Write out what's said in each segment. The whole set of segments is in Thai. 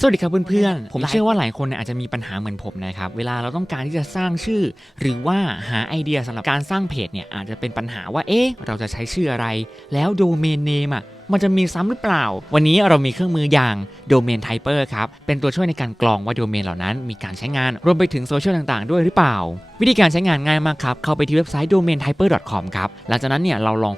สวัสดีครับเพื่อนๆ ผมเชื่อว่าหลายคนเนี่ยอาจจะมีปัญหาเหมือนผมนะครับ เวลาเราต้องการที่จะสร้างชื่อ หรือว่าหาไอเดียสำหรับการสร้างเพจเนี่ยอาจจะเป็นปัญหาว่า เอ๊ะ เราจะใช้ชื่ออะไร แล้วโดเมนเนมอะ มันจะมีซ้ำหรือเปล่า วันนี้เรามีเครื่องมืออย่าง Domain Typer ครับ เป็นตัวช่วยในการกรองว่าโดเมนเหล่านั้นมีการใช้งาน รวมไปถึงโซเชียลต่างๆ ด้วยหรือเปล่า วิธีการใช้งานง่ายมากครับ เข้าไปที่เว็บไซต์ domaintyper.com ครับ หลังจากนั้นเนี่ยเราลอง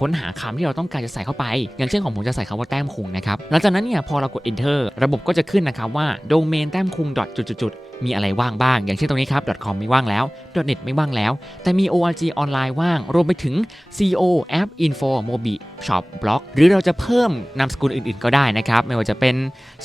ค้นหาคำที่เราต้องการจะใส่เข้าไป อย่างเช่นของผมจะใส่คำว่าแต้มคุงนะครับ หลังจากนั้นเนี่ยพอเรากด enter ระบบก็จะขึ้นนะครับว่า domain แต้มคุงจุดๆมีอะไรว่างบ้าง อย่างเช่นตรงนี้ครับ .com ไม่ว่างแล้ว .net ไม่ว่างแล้ว แต่มี org ออนไลน์ว่าง รวมไปถึง co app info mobi shop blog หรือเราจะเพิ่มนามสกุลอื่นๆ ก็ได้นะครับ ไม่ว่าจะเป็น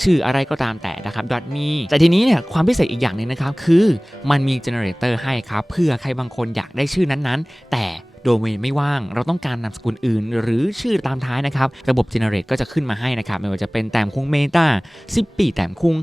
ชื่ออะไรก็ตามแต่นะครับดอทมีแต่ทีนี้เนี่ยความพิเศษอีกอย่างหนึ่งนะครับ คือมันมีเจเนอเรเตอร์ให้ครับ เพื่อใครบางคนอยากได้ชื่อนั้นๆ แต่โดเมนไม่ว่าง เราต้องการนามสกุลอื่น หรือชื่อตามท้ายนะครับ ระบบ generate ก็จะขึ้นมาให้นะครับ ไม่ว่าจะเป็นแต้มคุงเมตาซิปปี้แต้มคุง